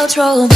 outro.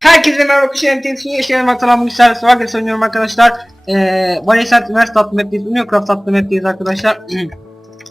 Herkese merhaba kuşlarım temsil yaşayan vaktalan bu servis var sanıyorum arkadaşlar. Eee Valesant Üniversite adlı map'teyiz. Uniocraft adlı map'teyiz arkadaşlar. Eee,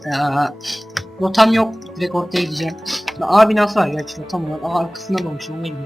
Rotam yok. Direkt ortaya gideceğim. A binası var gerçi rotam var. Aa arkasında olmuş ona gibi.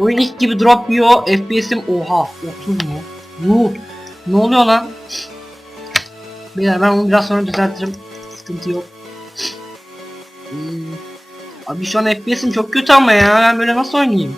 Oyun ilk gibi drop yiyor. FPS'im oha 30 mu? Yuh. Ne oluyor lan? Beyler ben onu biraz sonra düzeltirim. Sıkıntı yok. Hmm. Abi şu an FPS'im çok kötü ama ya. Ben böyle nasıl oynayayım?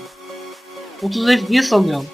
30 FPS alıyorum.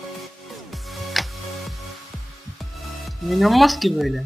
İnanılmaz ki böyle.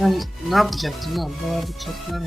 Ben ne yapacaktım lan? Bu arada çatlar mı?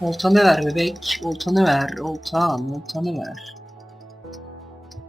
Oltanı ver bebek. Oltanı ver. Oltan. Oltanı ver.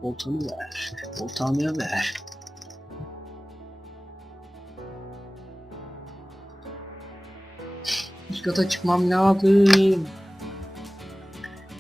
Oltanı ver. Oltanı ver. Üst çıkmam lazım.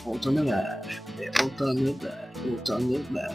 Oltanı ver. E, oltanı ver. Oltanı ver.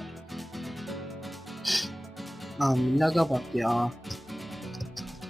Lan laga bak ya.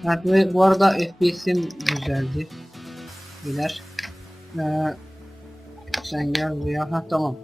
Ha, bu, bu arada FPS'im güzeldi. Beyler. Ee, sen gel buraya. Ha tamam.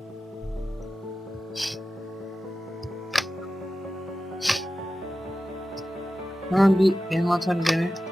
Hemen bir envanter üzerine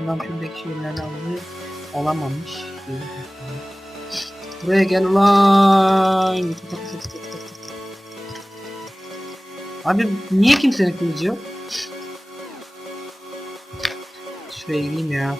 Bundan şuradaki şeyleri aldı. Olamamış. Buraya gel ulan. Abi niye kimsenin kılıcı yok? Şuraya gideyim ya.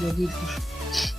Değil, dur.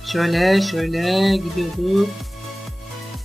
Şöyle şöyle gidiyorduk.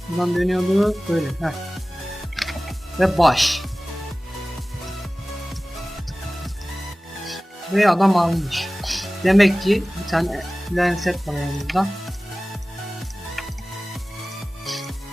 Buradan dönüyorduk böyle. Heh. Ve baş. Ve adam almış. Demek ki bir tane lenset var yanımızda.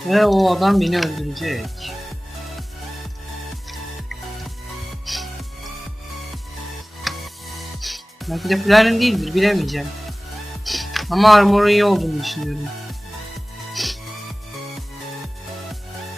Ve o adam beni öldürecek. Belki de Flarin değildir bilemeyeceğim. Ama armor'un iyi olduğunu düşünüyorum.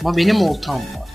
Ama benim oltam var.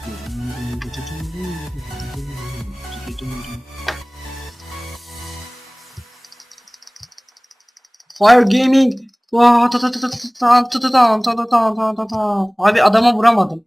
Fire Gaming. Abi adama vuramadım.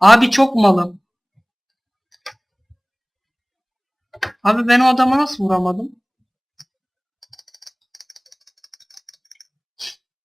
Abi çok malım. Abi ben o adama nasıl vuramadım?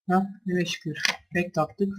Ha, ne şükür. Pek tattık.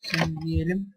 Sen diyelim.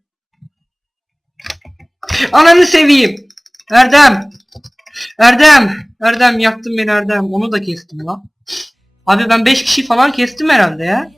Ananı seveyim. Erdem. Erdem. Erdem yaktın beni Erdem. Onu da kestim lan. Abi ben 5 kişi falan kestim herhalde ya.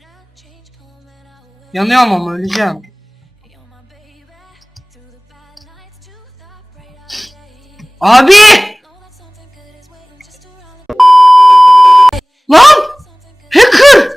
Yanıyorum ama öleceğim. Abi! Lan! Hacker!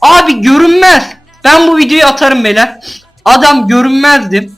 Abi görünmez. Ben bu videoyu atarım beyler. Adam görünmezdim.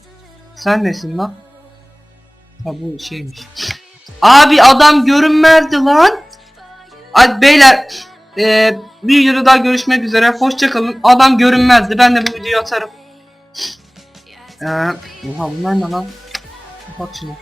Sen nesin lan? Ha bu şeymiş. Abi adam görünmezdi lan. Hadi beyler. Eee bir videoda daha görüşmek üzere. Hoşçakalın. Adam görünmezdi. Ben de bu videoyu atarım. Eee oha bunlar ne lan? Kapat şunu.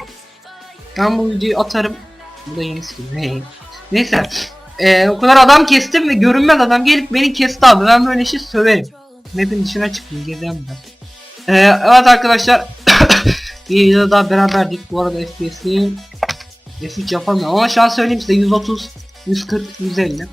Ben bu videoyu atarım. Bu da yeni skin. Hey. Neyse. Ee, o kadar adam kestim ve görünmez adam gelip beni kesti abi. Ben böyle işi söverim. Map'in dışına çıktım gezem ben. Ee, evet arkadaşlar. bir videoda daha beraberdik. Bu arada FPS'im F3 yapamıyorum ama şu an söyleyeyim size 130, 140, 150.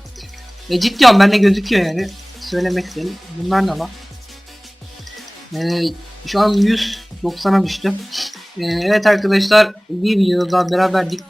E diyorum bende gözüküyor yani. Söylemek istedim. Bunlar ne lan? Ee, şu an 190'a düştü. Ee, evet arkadaşlar bir videoda daha beraberdik.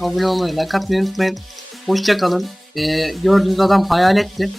Abone olmayı, like atmayı unutmayın. Hoşça kalın. Ee, gördüğünüz adam hayaletti.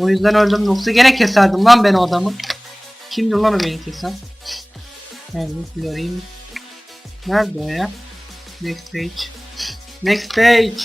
O yüzden öldüm. Yoksa gene keserdim lan ben o adamı. Kimdi lan o beni kesen? Evet göreyim. Nerede o ya? Next page. Next page.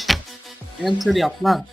Enter yap lan.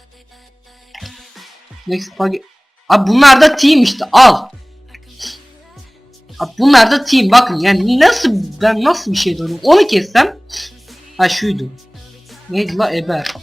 Next page. Abi bunlar da team işte al. Bunlar da team. Bakın yani nasıl ben nasıl bir şey dönüyorum onu kessem ha şuydu. Neydi la eber.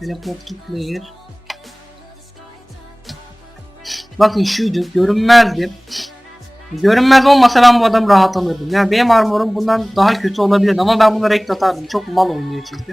Teleport player bakın şuydu. Görünmezdi. Görünmez olmasa ben bu adamı rahat alırdım. Yani benim armorum bundan daha kötü olabilir ama ben bunu rekt atardım. Çok mal oynuyor çünkü.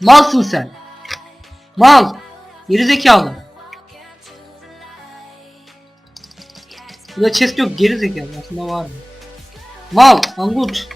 Malsın sen. Mal. Gerizekalı Burada chest yok geri zekalı aslında var mı? Mal, Angut.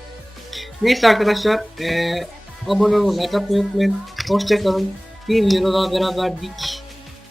Neyse arkadaşlar eee abone olmayı, like atmayı unutmayın. Hoşçakalın. Bir videoda daha beraberdik.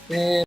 Eee